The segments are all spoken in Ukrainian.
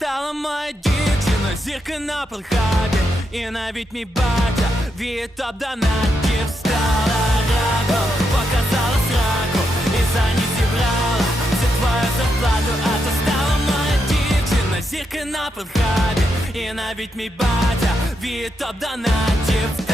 Стала моя дівчина, зірка на панхабі І навіть мій батя від топ-донатів Стала раком, показала сраку І за ній зібрала всю твою зарплату. А то стала моя дівчина, зірка на панхабі І навіть мій батя від топ-донатів Так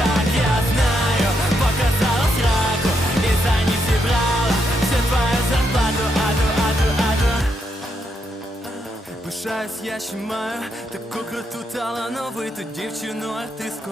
Пишаюсь, я ще маю таку круту талановиту дівчину артистку.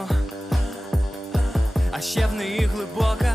А ще в неї глибока,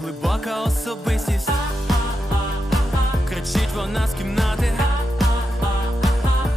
глибока особистість. Кричить вона з кімнати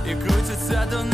і крутиться до А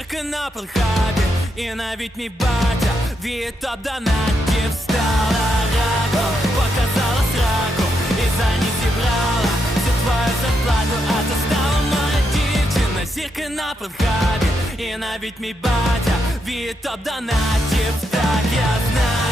зірка на панхабі І навіть мій батя від топ-донатів Стала раком, показала сраку І за ній зібрала всю твою зарплату. А ти стала моя дівчина, зірка на панхабі І навіть мій батя від топ-донатів Так я знаю,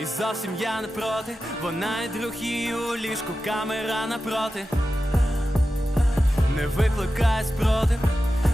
І зовсім я не проти, вона і друг її у ліжку, камера напроти. Не викликає спротив,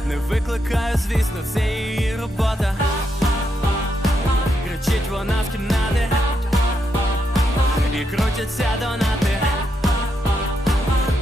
не викликаю, звісно, це її робота. Кричить вона з кімнати і крутяться донати.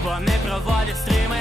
Вони проводять стріми,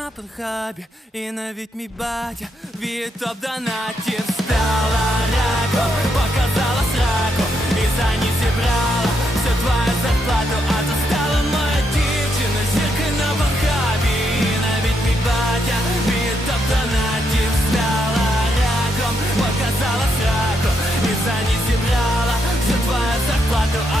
на панхабі, і навіть мій батя від топ-донатів стала раком, показала сраку, і за ніч зібрала всю твою зарплату, а то стала моя дівчина, зірка на панхабі, і навіть мій батя від топ-донатів стала раком, показала сраку, і за ніч зібрала всю твою зарплату, а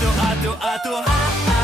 то, а то, а то, а, а,